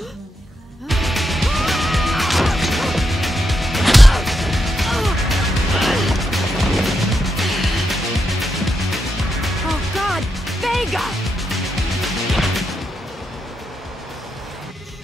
oh God, Vega!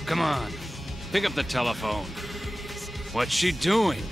Come on, pick up the telephone. What's she doing?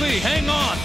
Li, hang on!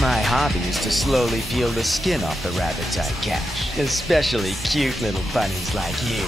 My hobby is to slowly peel the skin off the rabbits I catch, especially cute little bunnies like you.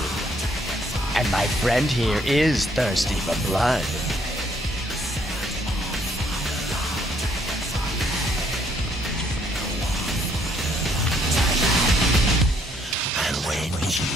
And my friend here is thirsty for blood. And when you,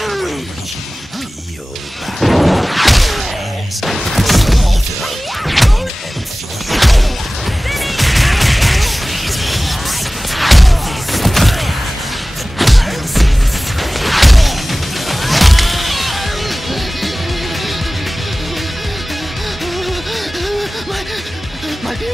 and when you feel bad,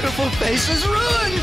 beautiful face is ruined!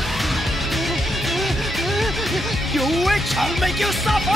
You witch! I'll make you suffer!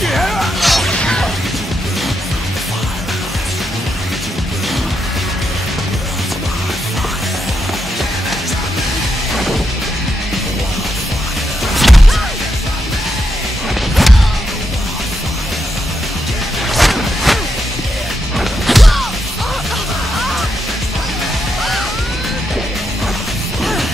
Yeah!